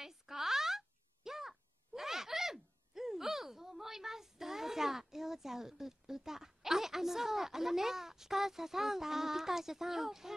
ないですか？いや、ね、うん、うん、うん、そう思います。じゃあ、ようちゃん、歌。え、ね、あの、あのね、ヒカーさん、あの、ピカーシャさん、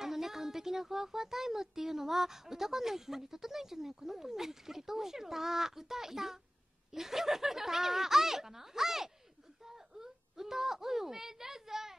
あのね、完璧なふわふわタイムっていうのは、歌がないと成り立たないんじゃないかなと思うんですけれど、歌、歌、歌、歌、歌歌、歌、歌、歌、歌、歌う、歌うよ。歌、歌、歌、歌、歌、歌。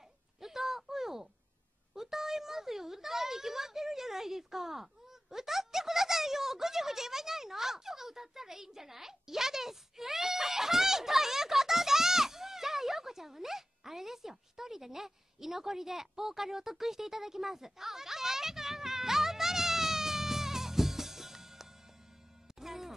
いいんじゃない？嫌です。はい、ということで、じゃあ、ようこちゃんはね、あれですよ、一人でね、居残りでボーカルを特訓していただきます。頑張ってください。頑張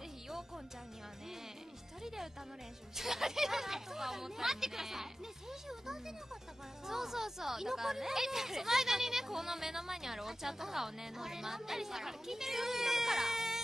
れ。ぜひようこんちゃんにはね一人で歌の練習してもらいたいなとか思って待ってくださいね、先週歌ってなかったからさ。そうそうそう。居だからね。その間にねこの目の前にあるお茶とかをね飲んで待ったりしたから。聞いてるよ歌ってる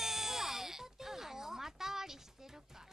よ。またありしてるから。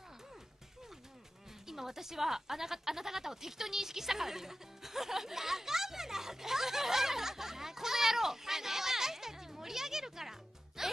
今私はあながあなた方を敵と認識したからだよこの野郎。あの私たち盛り上げるから。応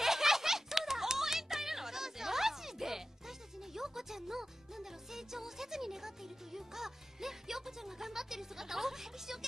援隊なの私マジで？私たちね、ようこちゃんの、なんだろう、成長を切に願っているというか、ね、ようこちゃんが頑張ってる姿を一生懸命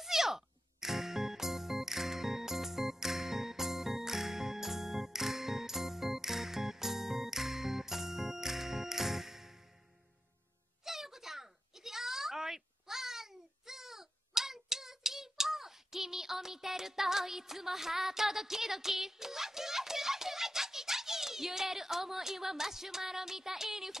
を見てるといつもハートドキドキふわふわふわふわドキドキ揺れる想いはマシュマロみたいにふ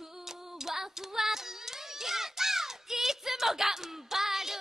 わふわ。いつも頑張る。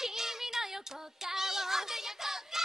君の横顔。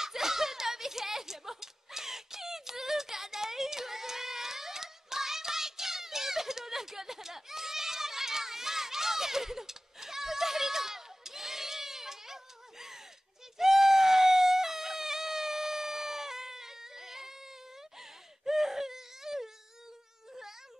ずっと見てても気づかないよねが前々キュン夢の中なら二人の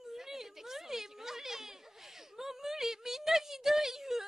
無理無理無理もう無理みんなひどいわ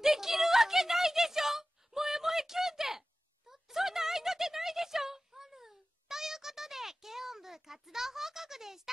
できるわけないでしょ！萌え萌えキュンって！そんな愛の手ないでしょ！ということで軽音部活動報告でした。